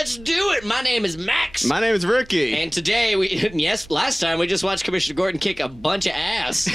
let's do it. My name is Max. My name is Ricky. and today we yes, last time we just watched Commissioner Gordon kick a bunch of ass.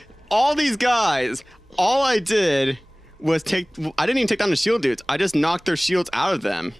all these guys, all I did was take. I didn't even take down the shield dudes. I just knocked their shields out of them.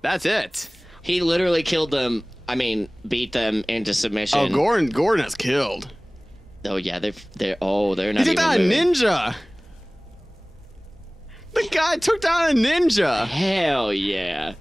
That's it. he literally killed them. I mean, beat them into submission. Oh, Gordon. Gordon has killed. Oh yeah, they're they're oh they're not took even a moving. ninja. The guy took down a ninja. Hell yeah.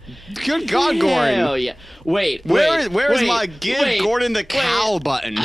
Good God, Gordon. Hell yeah. Wait, Where wait, is where is my give wait, Gordon the wait. cow button?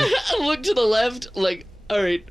Look to the left, like, all right,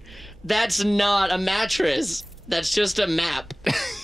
that's not a mattress. That's just a map.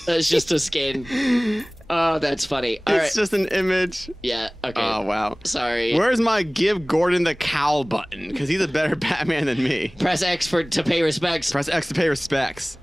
That's just a skin. Oh, that's funny. All right. it's just an image. yeah. Okay. Oh wow. Sorry. Where's my give Gordon the cow button? Because he's a better Batman than me. Press X for to pay respects. Press X to pay respects.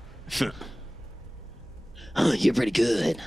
Oh, you're pretty good.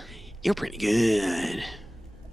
You're pretty good.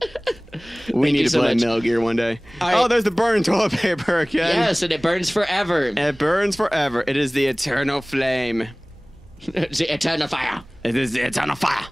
we need to so play much. Metal Gear one day. All Oh, there's the burn toilet paper again. Yes, and it burns forever. It burns forever. It is the eternal flame. the eternal fire. It is the eternal fire.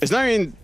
It's not even.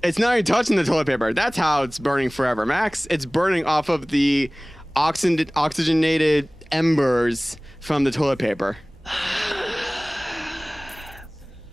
It's not even touching the toilet paper. That's how it's burning forever, Max. It's burning off of the oxygen, oxygenated embers from the toilet paper.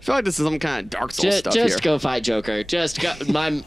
I feel like this is some kind of Dark Souls Just, stuff just here. go fight Joker. Just go. I'm,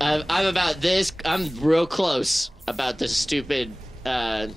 uh, I'm about this. I'm real close about this stupid. Uh,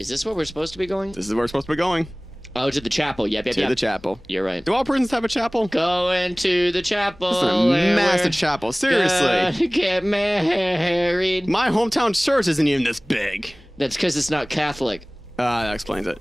is this where we're supposed to be going? This is where we're supposed to be going. Oh, to the chapel. Yep, yep, To yep. the chapel. You're right. Do all prisons have a chapel? Going to the chapel. This is a massive chapel. Seriously. Get married. My hometown church isn't even this big. That's because it's not Catholic. Uh, that explains it.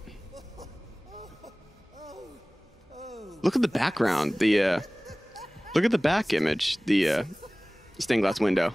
Look at the background. The uh, look at the back image. The uh, stained glass window.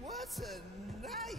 What a night!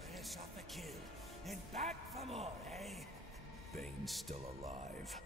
Finish off the kill and back for more, eh? Bane's still alive.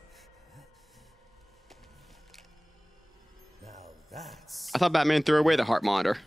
Now that's I thought Batman threw away the heart monitor.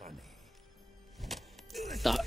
The-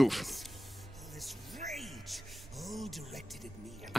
Oof.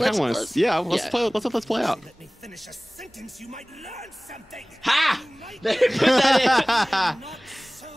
At me. I kind of want to. Yeah, let's yeah. play. Let's let's play out. Let me finish a sentence. You might learn something. ha! They put that in. not so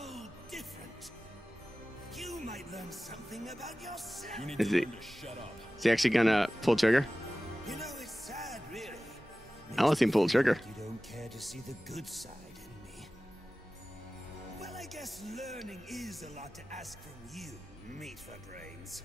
different. You might learn something about yourself. You, Is he? Is he actually gonna pull trigger? know, it's sad, really. I don't see him pull trigger. You don't care to see the good side in me. Well, I guess learning is a lot to ask from you, meat for brains.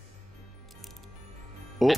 Oh!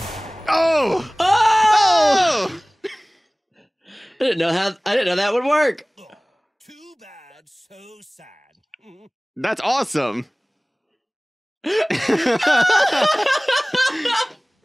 Oh! Oh! Oh! I didn't know how. I didn't know that would work. Too bad, so sad. That's awesome.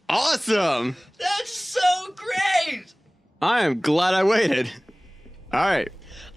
awesome. That's so great. I am glad I waited. All right.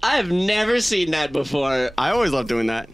I've never seen that before. I always love doing that.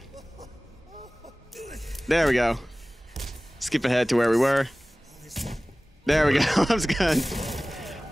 There we go. Skip ahead to where we were. There we go. that was good.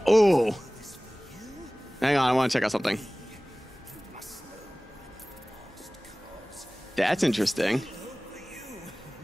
Oh. Hang on, I want to check out something. That's interesting.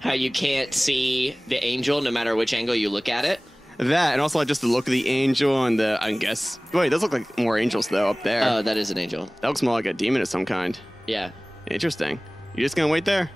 How you can't see the angel no matter which angle you look at it. That, and also like just the look of the angel and the, I guess. Wait, it does look like more angels though up there. Oh, that is an angel. that looks more like a demon of some kind. Yeah. Interesting. You just gonna wait there?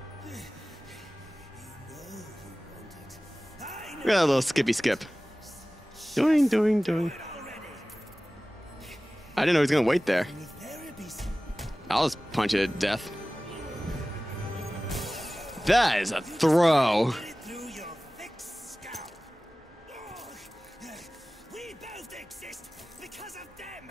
Look at that little skippy skip. Doing, doing, doing. I didn't know he was gonna wait there. I'll just punch it to death. That is a throw.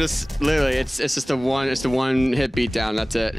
Just literally, it's it's just the one, it's the one hit beat down. That's it.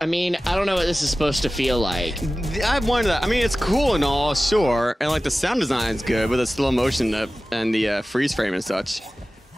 I mean, I don't know what this is supposed to feel like. I wonder that. I mean, it's cool and all, sure, and like the sound design's good with the slow motion and the uh, freeze frame and such.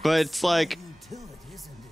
But it's like,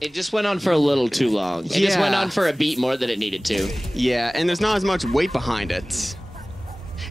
It just went on for a little too long. It just went on for a beat more than it needed to. yeah, and there's not as much weight behind it.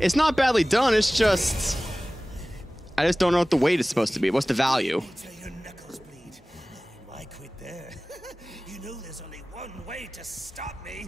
It's not badly done. It's just I just don't know what the weight is supposed to be. What's the value? Till your knuckles bleed. Why quit there? you know there's only one way to stop me.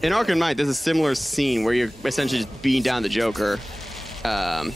In Arkham Knight, there's a similar scene where you're essentially just beating down the Joker, um,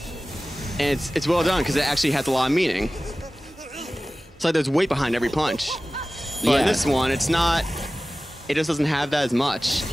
and it's it's well done because it actually has a lot of meaning. It's like there's weight behind every punch. But Yeah. in this one, it's not. It just doesn't have that as much.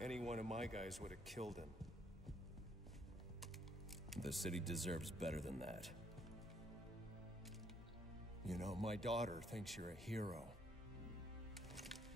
Any one of my guys would have killed him. The city deserves better than that. You know, my daughter thinks you're a hero.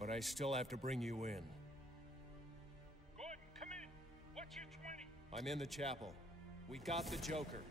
But I still have to bring you in. Gordon, come in. What's your 20? I'm in the chapel. We got the Joker.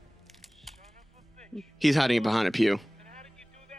He's hiding it behind a pew. And how did you do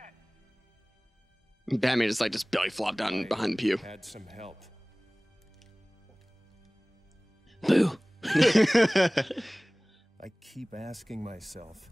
that? Batman just like just belly flopped down behind the pew. Had some help. Boo. I keep asking myself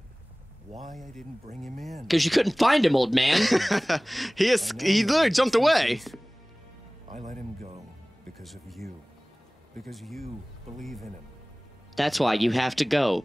why I didn't bring him in. Because you couldn't find him, old man. He is. He literally jumped away. I let him go because of you. Because you believe in him. That's why you have to go.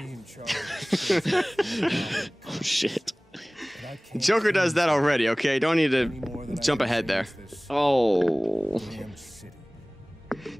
Pat, pat. Me in charge. Oh, shit. And I can't Joker does that already. Okay, don't need to more than I jump ahead there. Oh. damn city.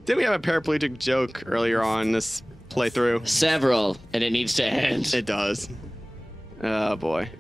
Did we have a paraplegic joke earlier on this playthrough? Several, and it needs to end. It does. Oh boy.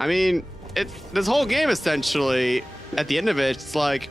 I mean, it. This whole game essentially, at the end of it, it's like,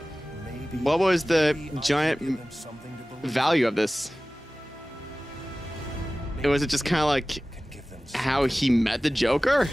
what was the giant can give them something to believe value of this? It was it just kind of like Can give them some- how he met the Joker?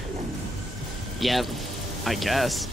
Yep. I guess.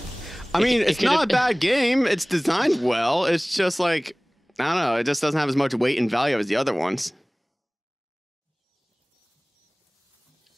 I mean, it it's could've- not a bad game. It's designed well. It's just like I don't know. It just doesn't have as much weight and value as the other ones.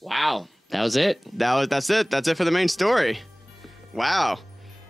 Wow. That was it. That was that's it. That's it for the main story. Wow.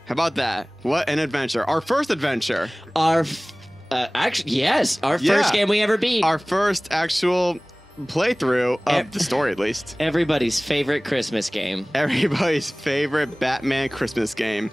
How about that? What an adventure. Our first adventure. Our, f- uh, actually, yes, our Yeah. first game we ever beat. Our first actual playthrough of Ev- the story at least. Everybody's favorite Christmas game. Everybody's favorite Batman Christmas game.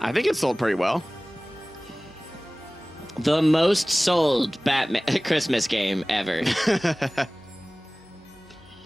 I think it sold pretty well. The most sold Batman Christmas game ever.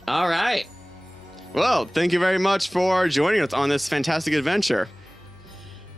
All right. Well, thank you very much for joining us on this fantastic adventure.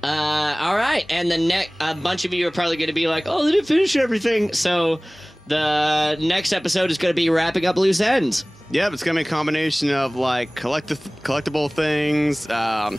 Uh, all right, and the next a bunch of you are probably going to be like, "Oh, they didn't finish everything." So, the next episode is going to be wrapping up loose ends. Yep, it's gonna be a combination of like collect collectible things, um,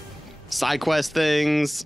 side quest things.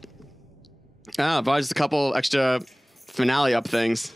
Ah, probably just a couple extra finale up things.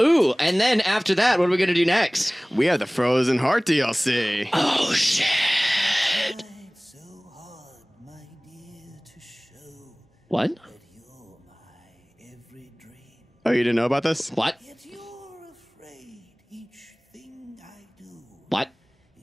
Ooh, and then after that, what are we going to do next? We have the Frozen Heart DLC. Oh shit! What? that you're my every dream. Oh, you didn't know about this? What? Yet you're afraid each thing I do What?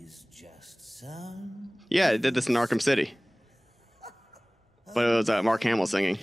is just some Yeah, it did this in Arkham City. But it was uh, Mark Hamill singing.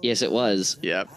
Yes, it was. Yep.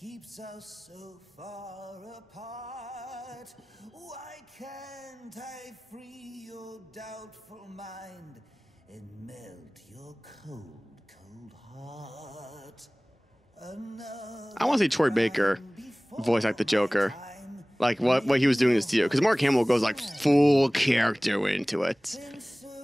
keeps us so far apart. Why can't I free your doubtful mind and melt your cold, cold heart? Another I want to see Troy Baker voice act the Joker. Like what, what he was doing this to you. Because Mark Hamill goes like full character into it.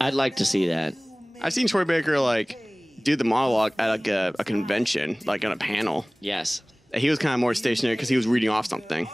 I'd like to see that. I've seen Troy Baker like do the monologue at like a, a convention, like on a panel. Yes. He was kind of more stationary because he was reading off something.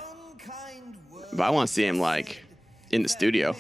But I want to see him like in the studio.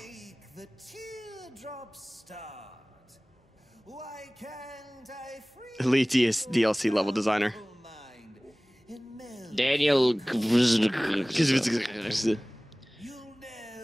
DS DLC level designer. Daniel.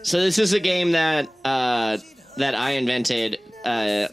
So this is a game that uh, that I invented. Uh,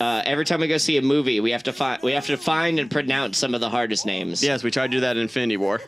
uh, every time we go see a movie, we have to find we have to find and pronounce some of the hardest names. Yes, we tried to do that in Infinity War.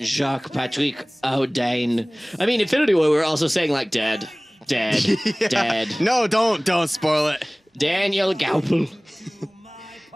Jacques Patrick O'Dane. I mean, Infinity War. We are also saying like dead, dead, dead. No, don't don't spoil it. Daniel Gaupel.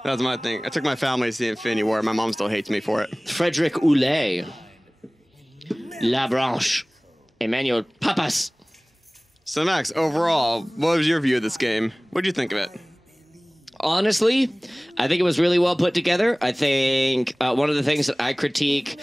That was my thing. I took my family to see Infinity War. My mom still hates me for it. Frederick Oulet, La Branche, Emmanuel Papas. So Max, overall, what was your view of this game? What did you think of it? honestly, I think it was really well put together. I think uh, one of the things that I critique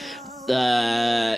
uh,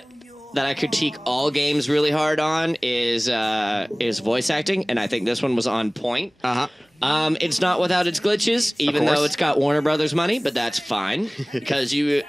that I critique all games really hard on is uh, is voice acting, and I think this one was on point. Uh huh. Um, it's not without its glitches, even though it's got Warner Brothers money, but that's fine because you.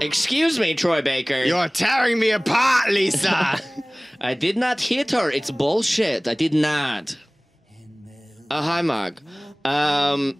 Excuse me, Troy Baker. You're tearing me apart, Lisa. I did not hit her. It's bullshit. I did not. Oh, hi, Mark. Um,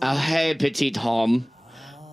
oh, hey, petite homme.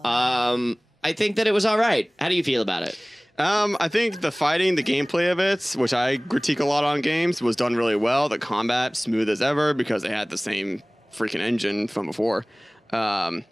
Um, I think that it was all right. How do you feel about it? um, I think the fighting, the gameplay of it, which I critique a lot on games, was done really well. The combat smooth as ever because they had the same freaking engine from before. Um,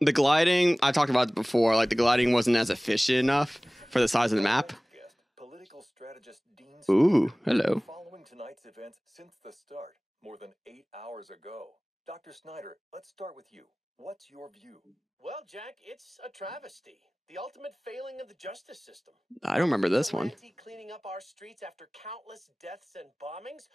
the gliding, I talked about it before. Like the gliding wasn't as efficient enough for the size of the map. Guest, political strategist Dean Ooh, hello. following tonight's events since the start, more than eight hours ago. Dr. Snyder, let's start with you. What's your view? Well, Jack, it's a travesty. The ultimate failing of the justice system. I don't remember this one. Vigilante cleaning up our streets after countless deaths and bombings.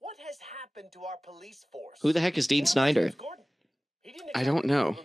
What has happened to our police force? Who the heck is Dean Snyder? Gordon? I don't exactly know.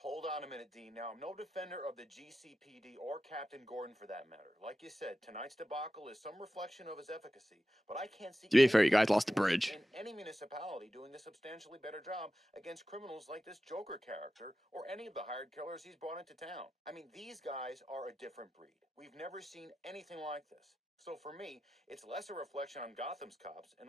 Prove Himself tonight. Hold on a minute, Dean. Now, I'm no defender of the GCPD or Captain Gordon for that matter. Like you said, tonight's debacle is some reflection of his efficacy, but I can't see. To be fair, you guys lost the bridge. in any municipality doing a substantially better job against criminals like this Joker character or any of the hired killers he's brought into town. I mean, these guys are a different breed. We've never seen anything like this. So for me, it's less a reflection on Gotham's cops and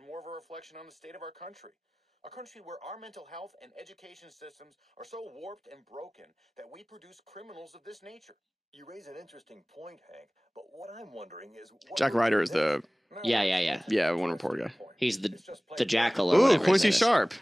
more of a reflection on the state of our country. A country where our mental health and education systems are so warped and broken that we produce criminals of this nature. You raise an interesting point, Hank, but what I'm wondering is what Jack Ryder is the Yeah, yeah, yeah. yeah one report guy. He's the it's just plain the jackal or Ooh, whatever. his Quincy name is. Sharp.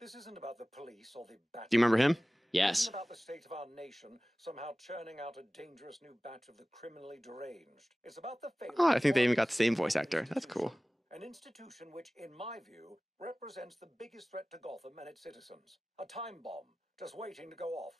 This isn't about the police or the bat. Do you remember him? Yes. This isn't about the state of our nation somehow churning out a dangerous new batch of the criminally deranged. It's about the ah, failure. Oh, I think they even got the same voice actor. That's cool. An institution which, in my view, represents the biggest threat to Gotham and its citizens. A time bomb, just waiting to go off.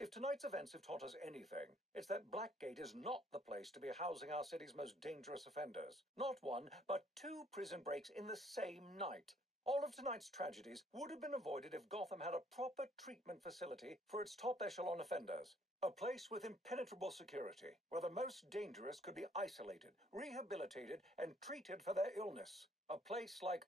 If tonight's events have taught us anything, it's that Blackgate is not the place to be housing our city's most dangerous offenders. Not one, but two prison breaks in the same night. All of tonight's tragedies would have been avoided if Gotham had a proper treatment facility for its top echelon offenders. A place with impenetrable security, where the most dangerous could be isolated, rehabilitated, and treated for their illness. A place like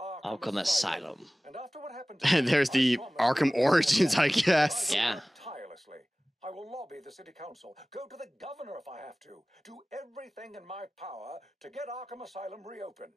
Arkham, Arkham Asylum. And after what happened And there's the Arkham Origins, I guess. Yeah. Tirelessly. I will lobby the city council, go to the governor if I have to, do everything in my power to get Arkham Asylum reopened,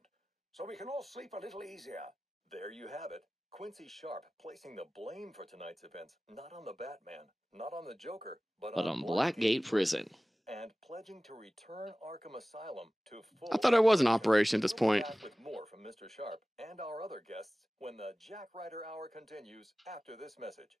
so we can all sleep a little easier. There you have it. Quincy Sharp placing the blame for tonight's events not on the Batman, not on the Joker, but, But on Blackgate Prison. and pledging to return Arkham Asylum to full. I thought it was an operation at this point. with more from Mr. Sharp and our other guests when the Jack Ryder Hour continues after this message.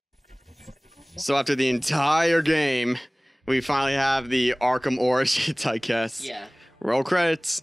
So after the entire game, we finally have the Arkham Origins, I guess. Yeah. Roll credits.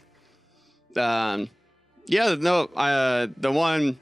Um, yeah, no, uh, the one,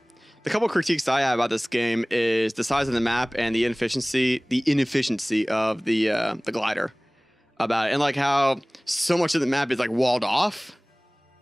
the couple critiques I have about this game is the size of the map and the inefficiency, the inefficiency of the uh, the glider about it, and like how so much of the map is like walled off.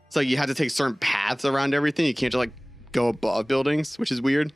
It's like you have to take certain paths around everything. You can't just like go above buildings, which is weird.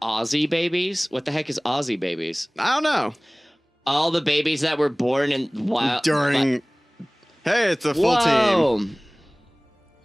Aussie babies? What the heck is Aussie babies? I don't know. All the babies that were born in wild During, hey, it's a full team. Whoa.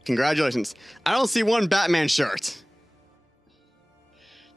Congratulations. I don't see one Batman shirt.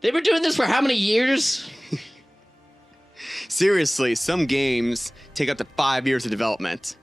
They were doing this for how many years? Seriously, some games take up to five years of development.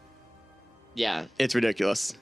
Yeah. It's ridiculous.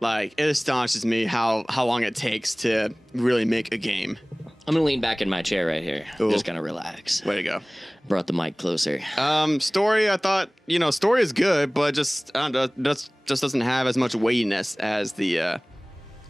Like, it astonishes me how, how long it takes to really make a game. I'm gonna lean back in my chair right here. Cool. Just gonna relax. Way to go. Brought the mic closer. Um, story, I thought, you know, story is good, but just, I don't know, just, just doesn't have as much weightiness as the uh,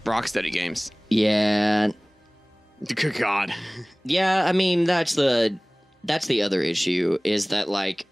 Rocksteady games. Yeah. Good God. Yeah, I mean that's the that's the other issue is that like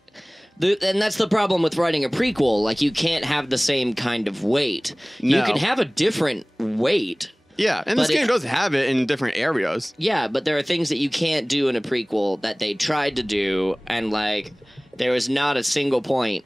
the, and that's the problem with writing a prequel. Like you can't have the same kind of weight. You can have a different weight, Yeah, and this game does have it in different areas. Yeah, but there are things that you can't do in a prequel that they tried to do, and like there was not a single point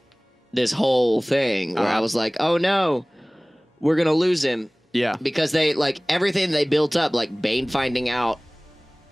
this whole thing where I Uh-huh. was like, oh no, we're gonna lose him Yeah. because they like everything they built up, like Bane finding out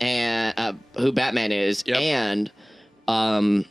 and uh, who Batman is, Yep. and um,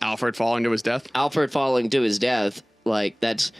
Alfred falling to his death. Alfred falling to his death. Like that's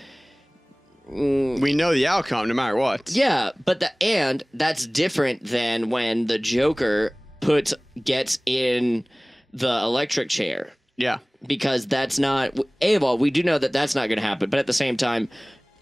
We know the outcome no matter what. Yeah, but the and that's different than when the Joker puts gets in the electric chair Yeah. because that's not a of all we do know that that's not going to happen, but at the same time,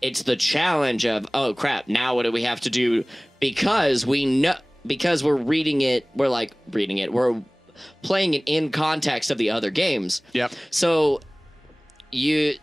it's the challenge of oh crap, now what do we have to do because we know because we're reading it, we're like reading it, we're playing it in context of the other games. Yep. So you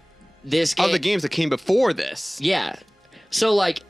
this game Of the games that came before this. yeah. So like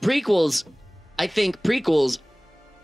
prequels, I think prequels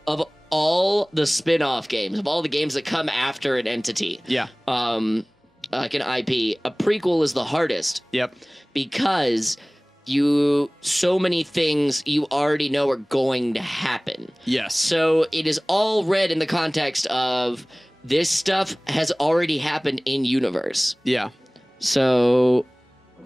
of all the spin-off games, of all the games that come after an entity, Yeah. um like an IP, a prequel is the hardest Yep. Because you so many things you already know are going to happen. Yes. So it is all read in the context of this stuff has already happened in universe. Yeah. So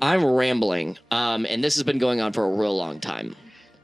I'm rambling, um, and this has been going on for a real long time.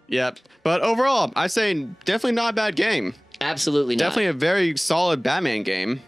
Yep. But overall, I say definitely not a bad game. Absolutely not. Definitely a very solid Batman game.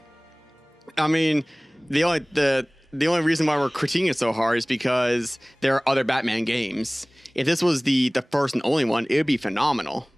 I mean, the only the the only reason why we're critiquing it so hard is because there are other Batman games. If this was the the first and only one, it would be phenomenal.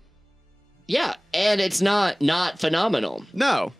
Yeah, and it's not not phenomenal. No.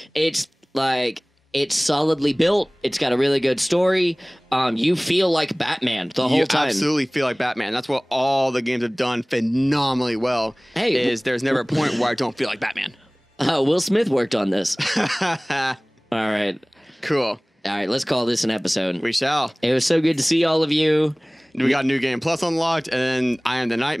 It's like it's solidly built. It's got a really good story. Um, you feel like Batman the whole time. you time. absolutely feel like Batman. That's what all the games have done phenomenally well. Hey, is there's never a point where I don't feel like Batman. Uh, Will Smith worked on this. All right, Cool. All right. Let's call this an episode. We shall. It was so good to see all of you. We got New Game Plus unlocked, and then I Am the Night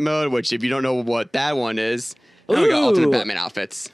mode, which if you don't know what that one is, now we got alternate Batman outfits.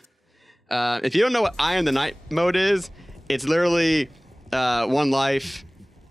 Uh, if you don't know what I Am the Night mode is, it's literally uh, one life.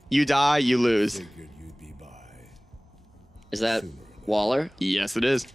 You die, you lose. Figured you'd be by. Is that Waller? Yes, it is.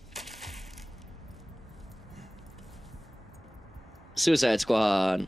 Suicide Squad.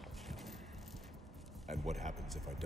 And what happens if I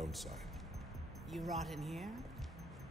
don't sign? You rot in here,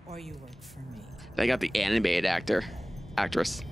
or you work for me. They got the animated actor, actress.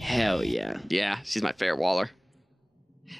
Hell yeah. Yeah, she's my favorite Waller.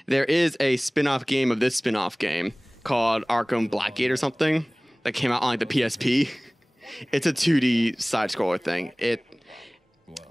There is a spin-off game of this spin-off game called Arkham Blackgate or something that came out on like the PSP. It's a 2D side scroller thing. It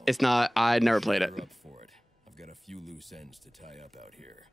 it's not I never played it. You're up for it. I've got a few loose ends to tie up out here,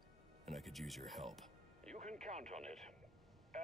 and I could use your help. You can count on it.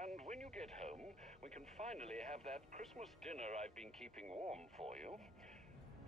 And when you get home, we can finally have that Christmas dinner I've been keeping warm for you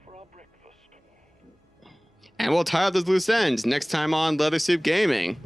for our breakfast. And we'll tie up those loose ends next time on Leather Soup Gaming.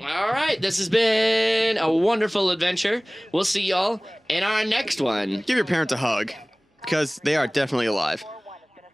All right, this has been a wonderful adventure. We'll see y'all in our next one. Give your parents a hug because they are definitely alive.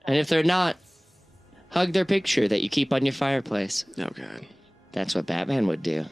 And if they're not, hug their picture that you keep on your fireplace. Oh god. That's what Batman would do.